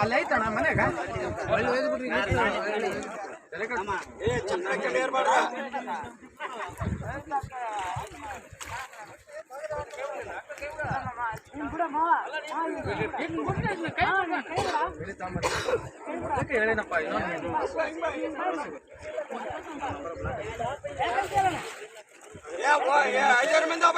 ಅಲ್ಲೇ ಐತಣ್ಣ ಮನ್ಯಾಗ ಒಳ್ಳೆ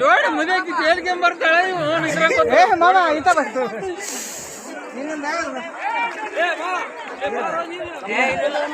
ನೋಡಿ ಮದುವೆ ತೇಲ್ಗೆ ಬರ್ತಾಳೆ ಏ ಮಾಮ ಈತ ಬಂತು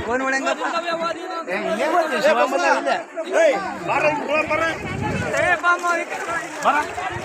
ಫೋನ್ ಬರ ಏ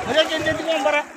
ನಲ್ಗ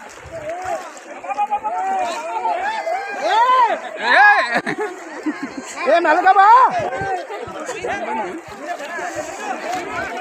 నలగబా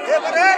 ఏ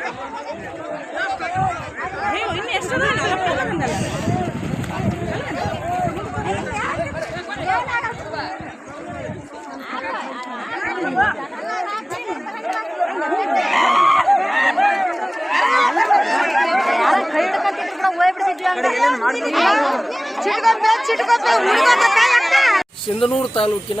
ಸಿಂಧನೂರು ತಾಲೂಕಿನ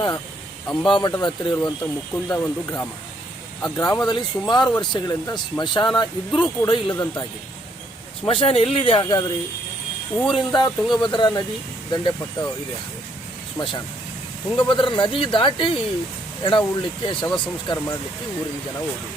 ಅಂಬಾಮಠದ ಹತ್ತಿರ ಇರುವಂಥ ಮುಕುಂದ ಒಂದು ಗ್ರಾಮ. ಆ ಗ್ರಾಮದಲ್ಲಿ ಸುಮಾರು ವರ್ಷಗಳಿಂದ ಸ್ಮಶಾನ ಇದ್ದರೂ ಕೂಡ ಇಲ್ಲದಂತಾಗಿದೆ. ಸ್ಮಶಾನ ಎಲ್ಲಿದೆ ಹಾಗಾದ್ರೆ? ಊರಿಂದ ತುಂಗಭದ್ರಾ ನದಿ ದಂಡೆ ಪಕ್ಕ ಇದೆ ಸ್ಮಶಾನ. ತುಂಗಭದ್ರಾ ನದಿ ದಾಟಿ ಎಡ ಉಳ್ಳಿಕ್ಕೆ, ಶವ ಸಂಸ್ಕಾರ ಮಾಡಲಿಕ್ಕೆ ಊರಿನ ಜನ ಹೋಗಿ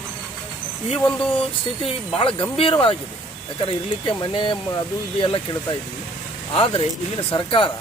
ಈ ಒಂದು ಸ್ಥಿತಿ ಭಾಳ ಗಂಭೀರವಾಗಿದೆ. ಯಾಕಂದರೆ ಇರಲಿಕ್ಕೆ ಮನೆ ಅದು ಇದು ಎಲ್ಲ ಕೇಳ್ತಾ ಇದ್ವಿ. ಆದರೆ ಇಲ್ಲಿನ ಸರ್ಕಾರ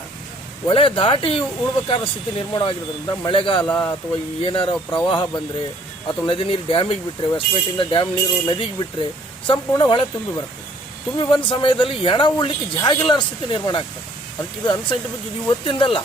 ಒಳೆ ದಾಟಿ ಉಳ್ಬೇಕಾದ ಸ್ಥಿತಿ ನಿರ್ಮಾಣ ಆಗಿರೋದ್ರಿಂದ ಮಳೆಗಾಲ ಅಥವಾ ಏನಾರ ಪ್ರವಾಹ ಬಂದರೆ ಅಥವಾ ನದಿ ನೀರು ಡ್ಯಾಮಿಗೆ ಬಿಟ್ಟರೆ ಹೊಸಪೇಟೆಯಿಂದ ಡ್ಯಾಮ್ ನೀರು ನದಿಗೆ ಬಿಟ್ಟರೆ ಸಂಪೂರ್ಣ ಹೊಳೆ ತುಂಬಿ ಬರ್ತದೆ ತುಂಬಿ ಬಂದ ಸಮಯದಲ್ಲಿ ಹೆಣ ಉಳ್ಳಿಕ್ಕೆ ಜಾಗಿಲಾರ ಸ್ಥಿತಿ ನಿರ್ಮಾಣ ಆಗ್ತದೆ. ಅದಕ್ಕೆ ಇದು ಅನ್ಸೈಂಟಿಫಿಕ್ ಇದು ಇವತ್ತಿಂದಲ್ಲ.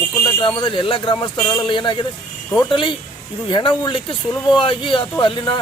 ಮುಕುಂದ ಗ್ರಾಮದಲ್ಲಿ ಎಲ್ಲ ಗ್ರಾಮಸ್ಥರುಗಳಲ್ಲಿ ಏನಾಗಿದೆ? ಟೋಟಲಿ ಇದು ಹೆಣ ಉಳ್ಳಿಕ್ಕೆ ಸುಲಭವಾಗಿ ಅಥವಾ ಅಲ್ಲಿನ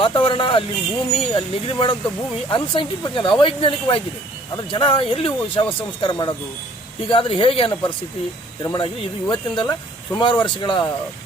ವಾತಾವರಣ ಅಲ್ಲಿನ ಭೂಮಿ, ಅಲ್ಲಿ ನಿಗದಿ ಮಾಡುವಂಥ ಭೂಮಿ ಅನ್ಸೈಂಟಿಫಿಕ್ ಅವೈಜ್ಞಾನಿಕವಾಗಿದೆ. ಆದರೆ ಜನ ಎಲ್ಲಿ ಶವ ಸಂಸ್ಕಾರ ಮಾಡೋದು? ಹೀಗಾದ್ರೆ ಹೇಗೆ ಅನ್ನೋ ಪರಿಸ್ಥಿತಿ ನಿರ್ಮಾಣ ಆಗಿದೆ. ಇದು ಇವತ್ತಿಂದಲ್ಲ, ಸುಮಾರು ವರ್ಷಗಳ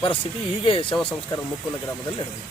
ಪರಿಸ್ಥಿತಿ, ಹೀಗೆ ಶವ ಸಂಸ್ಕಾರ ಮುಕ್ಕುಲ ಗ್ರಾಮದಲ್ಲಿ ನಡೆದಿದೆ.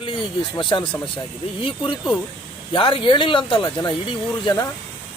ಅಲ್ಲಿ ಈಗ ಸ್ಮಶಾನ ಸಮಸ್ಯೆ ಆಗಿದೆ. ಈ ಕುರಿತು ಯಾರಿಗೆ ಹೇಳಿಲ್ಲ ಅಂತಲ್ಲ ಜನ, ಇಡೀ ಊರು ಜನ,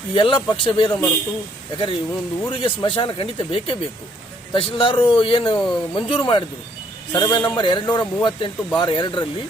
ಈ ಎಲ್ಲ ಪಕ್ಷ ಭೇದ ಮರೆತು, ಯಾಕಂದ್ರೆ ಒಂದು ಊರಿಗೆ ಸ್ಮಶಾನ ಖಂಡಿತ ಬೇಕೇ ಬೇಕು. ತಹಶೀಲ್ದಾರರು ಏನು ಮಂಜೂರು ಮಾಡಿದ್ರು. ಸರ್ವೆ ನಂಬರ್ ಎರಡುನೂರ ಮೂವತ್ತೆಂಟು ಬಾರ್ ಎರಡರಲ್ಲಿ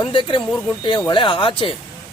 ಒಂದು ಎಕರೆ ಮೂರು ಗುಂಟೆ ಏನು ಒಳೆ ಆಚೆ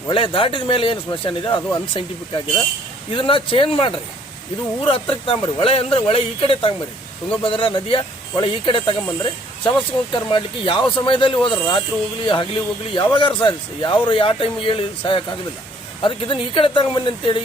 ಒಳೆ ದಾಟಿದ ಮೇಲೆ ಏನು ಸ್ಮಶಾನ ಇದೆ? ಅದು ಅನ್ಸೈಂಟಿಫಿಕ್ ಆಗಿದೆ. ಇದನ್ನ ಚೇಂಜ್ ಮಾಡ್ರಿ. ಇದು ಊರ ಹತ್ರಕ್ಕೆ ತಗೊಂಬರಿ ಹೊಳೆ ಅಂದ್ರೆ ಹೊಳೆ ಈ ಕಡೆ ತಗೊಂಬರಿ ತುಂಗಭದ್ರಾ ನದಿಯ ಹೊಳೆ ಈ ಕಡೆ ತಗೊಂಬಂದ್ರೆ ಶವ ಸಂಸ್ಕಾರ ಮಾಡಲಿಕ್ಕೆ ಯಾವ ಸಮಯದಲ್ಲಿ ಹೋದ್ರೆ, ರಾತ್ರಿ ಹೋಗಲಿ, ಹಗಲಿ ಹೋಗ್ಲಿ ಯಾವಾಗಾರು ಸಾಧಿಸಿ ಯಾವ ಯಾವ ಟೈಮಿಗೆ ಹೇಳಿ ಸಾಯಕ್ಕಾಗೋದಿಲ್ಲ ಅದಕ್ಕೆ ಇದನ್ನು ಈ ಕಡೆ ತಗೊಂಬನ್ನಿ ಅಂತೇಳಿ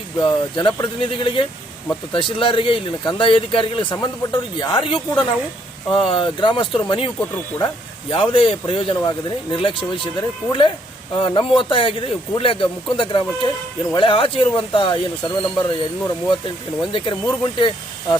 ಜನಪ್ರತಿನಿಧಿಗಳಿಗೆ ಮತ್ತು ತಹಶೀಲ್ದಾರರಿಗೆ, ಇಲ್ಲಿನ ಕಂದಾಯ ಅಧಿಕಾರಿಗಳಿಗೆ ಸಂಬಂಧಪಟ್ಟವರಿಗೆ ಯಾರಿಗೂ ಕೂಡ ನಾವು ಗ್ರಾಮಸ್ಥರು ಮನವಿ ಕೊಟ್ಟರು ಕೂಡ ಯಾವುದೇ ಪ್ರಯೋಜನವಾಗದೇ ನಿರ್ಲಕ್ಷ್ಯ ವಹಿಸಿದರೆ ಕೂಡಲೇ ನಮ್ಮ ಒತ್ತಾಯ ಆಗಿದೆ ಕೂಡಲೇ ಮುಕುಂದ ಗ್ರಾಮಕ್ಕೆ ಏನು ಹೊಳೆ ಆಚೆ ಇರುವಂಥ ಏನು ಸರ್ವೆ ನಂಬರ್ ಎಂಟುನೂರ ಮೂವತ್ತೆಂಟು ಏನು ಒಂದು ಎಕರೆ ಮೂರು ಗುಂಟೆ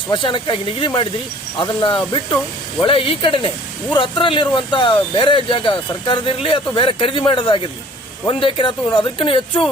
ಸ್ಮಶಾನಕ್ಕಾಗಿ ನಿಗದಿ ಮಾಡಿದ್ರಿ. ಅದನ್ನು ಬಿಟ್ಟು ಹೊಳೆ ಈ ಕಡೆನೆ, ಊರ ಹತ್ರಲ್ಲಿರುವಂಥ ಬೇರೆ ಜಾಗ ಸರ್ಕಾರದಿರಲಿ ಅಥವಾ ಬೇರೆ ಖರೀದಿ ಮಾಡೋದಾಗಿರಲಿ, ಒಂದು ಎಕರೆ ಅಥವಾ ಅದಕ್ಕಿಂತ ಹೆಚ್ಚು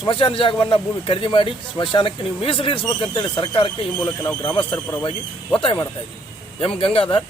ಸ್ಮಶಾನ ಜಾಗವನ್ನು ಭೂಮಿ ಖರೀದಿ ಮಾಡಿ, ಸ್ಮಶಾನಕ್ಕೆ ನೀವು ಮೀಸಲಿರಿಸಬೇಕಂತೇಳಿ ಸರ್ಕಾರಕ್ಕೆ ಈ ಮೂಲಕ ನಾವು ಗ್ರಾಮಸ್ಥರ ಪರವಾಗಿ ಒತ್ತಾಯ ಮಾಡ್ತಾ ಇದ್ದೀವಿ. M Gangadhar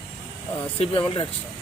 CPM Red Star